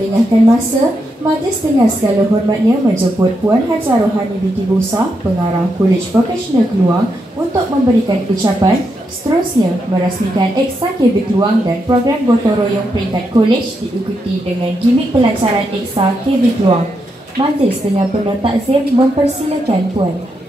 Ingatkan masa, majlis dengan segala hormatnya menjemput Puan Hajar Rohani binti Busa, pengarah Kolej Profesional Keluang untuk memberikan ucapan seterusnya merasmikan Eksa KB Keluang dan program gotong royong peringkat kolej diikuti dengan gimmick pelancaran Eksa KB Keluang. Majlis dengan penuh takzim mempersilakan Puan.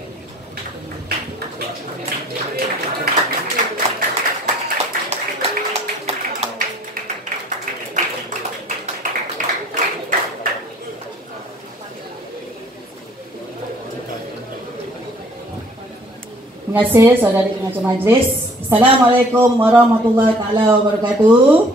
Terima kasih saudara pengacara majlis. Assalamualaikum warahmatullahi taala wabarakatuh.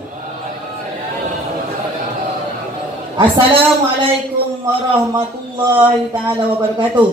Assalamualaikum warahmatullahi taala wabarakatuh.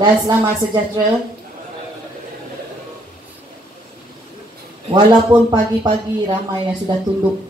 Dan selamat sejahtera. Walaupun pagi-pagi ramai yang sudah tunduk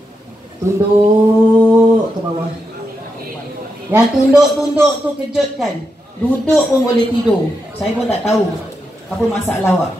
tunduk ke bawah. Yang tunduk-tunduk tu kejutkan. Duduk pun boleh tidur. Saya pun tak tahu apa masalah awak.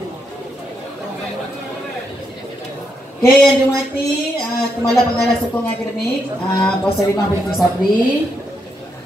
Okey, yang dimati uh, Kemala Pengarah Sokong Akademik uh, Puan Salimah binti Sabri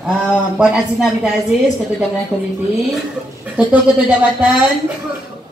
uh, Puan Azina binti Aziz Ketua Jabatan Komuniti Ketua-ketua jabatan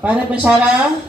Para pensyarah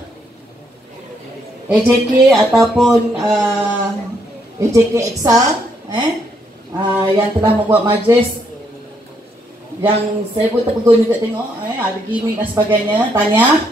AJK ataupun uh, AJK EXA eh, uh, yang telah membuat majlis yang saya pun terpegun juga tengok eh, ada gimmick dan sebagainya tanya.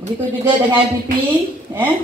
Begitu juga dengan MPP eh,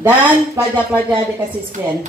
dan pelajar-pelajar dikasih sekalian.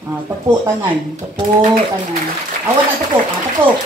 Ha, tepuk tangan tepuk tangan. Awak nak tepuk? Ha, tepuk.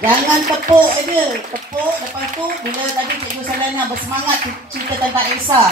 Jangan tepuk aja. Tepuk lepas tu bila tadi Cikgu Salana bersemangat cerita tentang Elsa.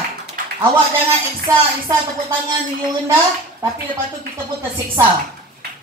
Awak jangan eksa, eksa tepuk tangan di rendah Tapi lepas tu kita pun tersiksa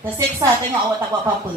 Tersiksa tengok awak tak buat apa-apa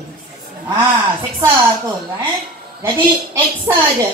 Ha, seksa betul eh? Jadi eksa je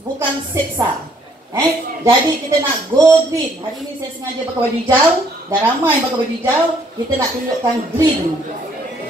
Bukan seksa eh? Jadi kita nak go green Hari ini saya sengaja pakai baju hijau Dan ramai pakai baju hijau Kita nak tunjukkan green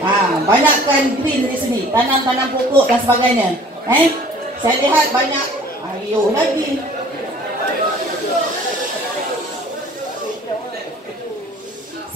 ha, Banyakkan green di sini Tanam-tanam pokok dan sebagainya eh? Saya lihat banyak Ayo lagi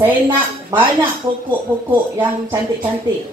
saya nak banyak pokok-pokok yang cantik-cantik.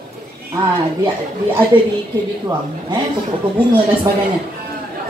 Ha, dia, dia ada di KB Keluang. Eh, pokok-pokok bunga dan sebagainya.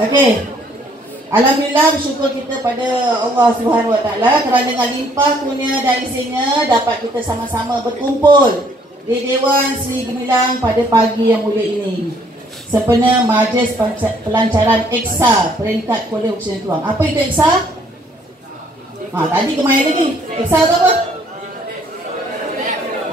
Okey. Alhamdulillah bersyukur kita pada Allah Subhanahu Wa Taala kerana dengan limpah kurnia dan isinya dapat kita sama-sama berkumpul di Dewan Seri Gemilang pada pagi yang mulia ini. Sempena majlis pelancaran EXA peringkat Kolej Ujian Keluang. Apa itu EXA? Ha, tadi kemarin lagi. Tu apa?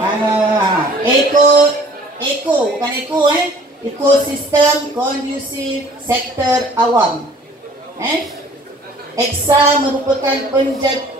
Ah, eco eco bukan eco eh. Ekosistem kondusif sektor awam. Eh? EXA merupakan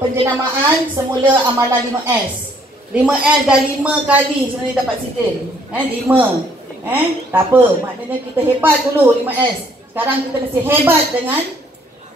penjenamaan semula amalan 5S. 5S dah 5 kali sebenarnya dapat sitil. Eh 5. Eh tak apa, maknanya kita hebat dulu 5S. Sekarang kita mesti hebat dengan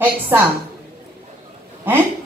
EXA. Eh?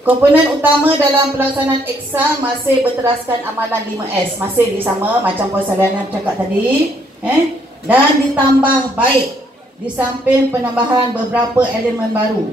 Komponen utama dalam pelaksanaan EXA masih berteraskan amalan 5S. Masih sama macam Puan Saliana cakap tadi. Eh? Dan ditambah baik di samping penambahan beberapa elemen baru.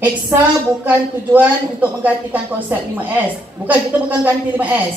EXA bukan tujuan untuk menggantikan konsep 5S. Bukan kita bukan ganti 5S.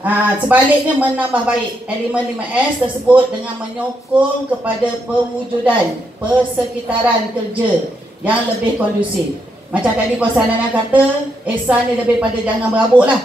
Ha, sebaliknya menambah baik elemen 5S tersebut dengan menyokong kepada pewujudan persekitaran kerja yang lebih kondusif. Macam tadi Puan Nana kata, Esa ni lebih pada jangan berabuk lah.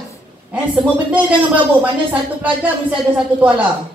Eh, semua benda jangan berabuk. Mana satu pelajar mesti ada satu tuala.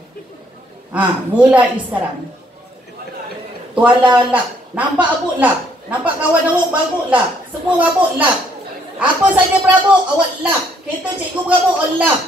Ha, mulai sekarang. Tuala lap. Nampak abuk lap. Nampak kawan awak berabuk lap. Semua berabuk lap. Apa saja berabuk, awak lap. Kereta cikgu berabuk, awak lap.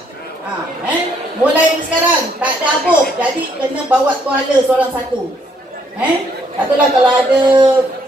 Ha, eh? Mulai sekarang, tak ada abuk. Jadi kena bawa tuala seorang satu. Eh? Katalah kalau ada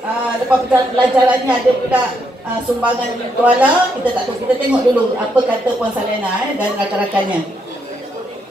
uh, lepas pelajarannya ada pula uh, sumbangan tuala, kita tak tahu. Kita tengok dulu apa kata Puan Salena eh, dan rakan-rakannya.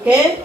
Okey.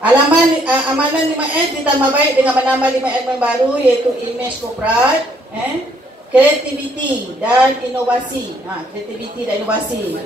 Alaman uh, amalan 5S ditambah baik dengan menambah 5 elemen baru iaitu image korporat, eh, kreativiti dan inovasi. Ha, kreativiti dan inovasi.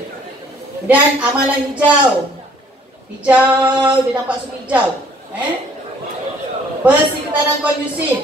Dan amalan hijau. Hijau, dia nampak semua hijau. Eh? Persekitaran kondusif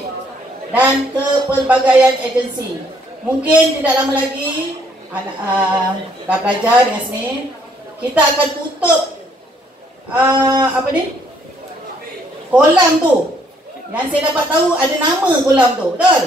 dan kepelbagaian agensi. Mungkin tidak lama lagi anak uh, dah belajar dengan sini kita akan tutup uh, apa ni? Kolam tu. Yang saya dapat tahu ada nama kolam tu betul?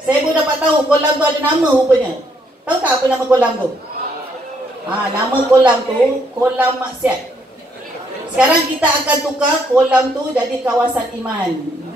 Saya pun dapat tahu kolam tu ada nama rupanya. Tahu tak apa nama kolam tu? Ha, nama kolam tu kolam maksiat sekarang kita akan tukar kolam tu jadi kawasan iman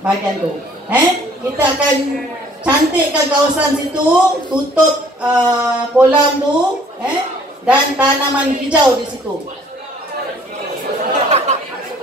bahagian tu eh kita akan cantikkan kawasan situ, tutup uh, kolam tu eh dan tanaman hijau di situ.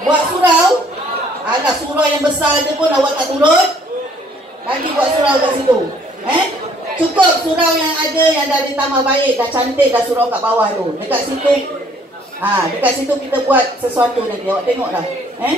Buat surau, ada surau yang besar je pun awak tak turun. Lagi buat surau kat situ. Eh? Cukup surau yang ada yang dah ditambah baik, dah cantik dah surau kat bawah tu. Dekat situ Ha, dekat situ kita buat sesuatu lagi. Awak tengoklah. Eh?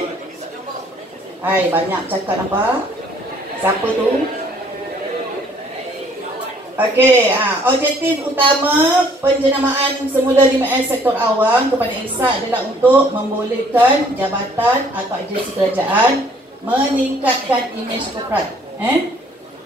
Hai, banyak cakap nampak. Siapa tu? Okey, ha, objektif utama penjenamaan semula 5S sektor awam kepada ISA adalah untuk membolehkan jabatan atau agensi kerajaan meningkatkan imej korporat. Eh?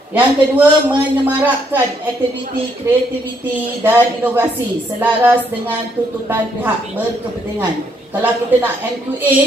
Yang kedua, menyemarakkan aktiviti kreativiti dan inovasi selaras dengan tuntutan pihak berkepentingan. Kalau kita nak M2A,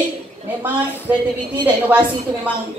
memang kreativiti dan inovasi itu memang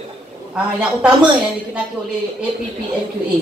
uh, yang utama yang dikenaki oleh APP M2A.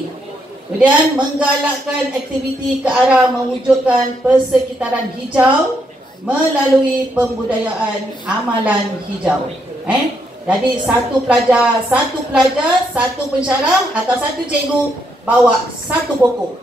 Kemudian menggalakkan aktiviti ke arah mewujudkan persekitaran hijau melalui pembudayaan amalan hijau. Eh? Jadi satu pelajar, satu pelajar, satu pensyarah atau satu cikgu bawa satu pokok.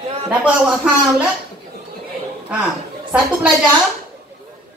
Kenapa awak ha pula? Ha, satu pelajar,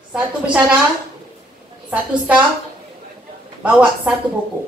satu pensyarah, satu staf bawa satu pokok.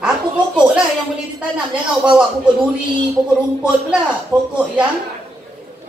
Apa pokok lah yang boleh ditanam Jangan bawa pokok duri, pokok rumput pula Pokok yang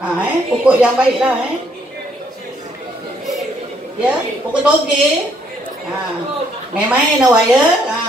ha, eh, Pokok yang baik lah eh. Ya, pokok toge. Ha, Main-main awak ya. Ha,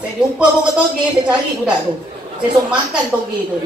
Saya jumpa pokok toge, saya cari budak tu. Saya suruh makan toge tu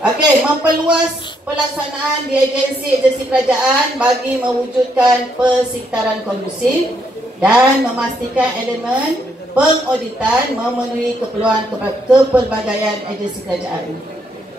Okey, memperluas pelaksanaan di agensi-agensi kerajaan bagi mewujudkan persekitaran kondusif dan memastikan elemen pengauditan memenuhi keperluan kepelbagaian agensi kerajaan.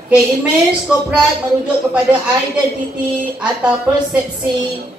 Okay, image korporat merujuk kepada identiti atau persepsi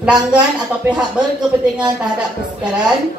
pelanggan atau pihak berkepentingan terhadap persekitaran,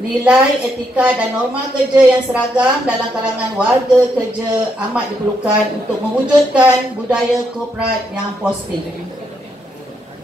nilai etika dan norma kerja yang seragam dalam kalangan warga kerja amat diperlukan untuk mewujudkan budaya korporat yang positif.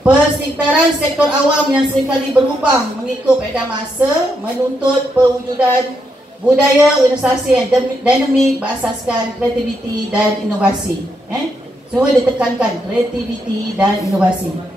Persekitaran sektor awam yang seringkali berubah mengikut pada masa menuntut pewujudan budaya organisasi yang dinamik berasaskan kreativiti dan inovasi. Eh? Semua ditekankan kreativiti dan inovasi.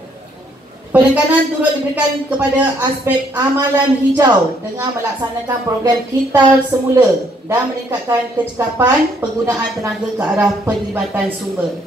Penekanan turut diberikan kepada aspek amalan hijau dengan melaksanakan program kita semula dan meningkatkan kecekapan penggunaan tenaga ke arah penlibatan sumber.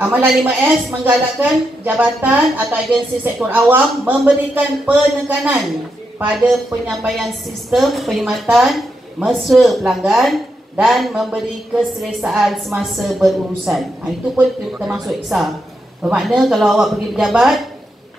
Amalan 5S menggalakkan jabatan atau agensi sektor awam memberikan penekanan pada penyampaian sistem perkhidmatan mesra pelanggan dan memberi keselesaan semasa berurusan. Ha, itu pun termasuk IKSA. Bermakna kalau awak pergi pejabat,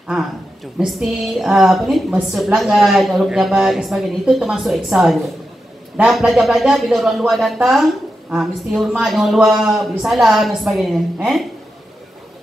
ha, mesti uh, apa ni, mesra pelanggan, kalau pejabat dan sebagainya. Itu termasuk IKSA juga. Dan pelajar-pelajar bila orang luar datang, ha, mesti hormat orang luar, beri salam dan sebagainya. Eh?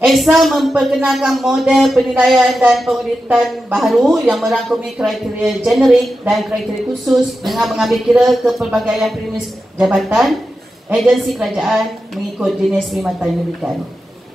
EXA memperkenalkan model penilaian dan pengauditan baru yang merangkumi kriteria generik dan kriteria khusus dengan mengambil kira kepelbagaian premis jabatan agensi kerajaan mengikut jenis perkhidmatan yang diberikan.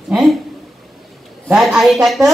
Eh? Dan akhir kata,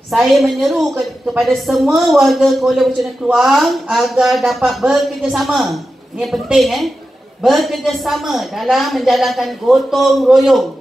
saya menyeru ke, kepada semua warga Kuala Bencana Keluang agar dapat bekerjasama. Ini penting eh. Bekerjasama dalam menjalankan gotong royong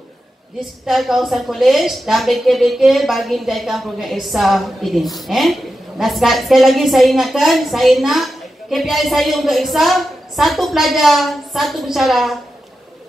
di sekitar kawasan kolej dan BK-BK bagi menjayakan program ESA ini. Eh? Dan sekali, sekali lagi saya ingatkan, saya nak KPI saya untuk ESA, satu pelajar, satu bicara,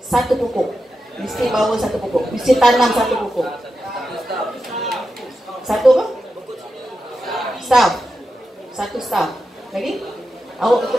satu pokok. Mesti bawa satu pokok. Mesti tanam satu pokok. Satu apa? Staff. Satu staff. Lagi? Awak?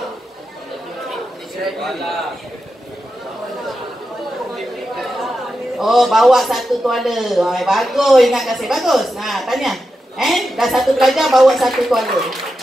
Oh, bawa satu tuala. Oh, bagus, ingat kasih. Bagus. Nah, tanya. Eh, dah satu pelajar bawa satu tuala.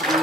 Ha.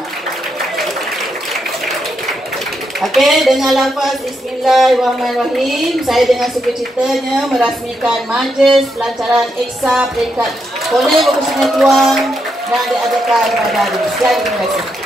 Okey, dengan lafaz Bismillahirrahmanirrahim, saya dengan sukacitanya merasmikan majlis pelancaran Eksa peringkat Kolej Profesional Keluang yang diadakan pada hari ini. Sekian terima kasih.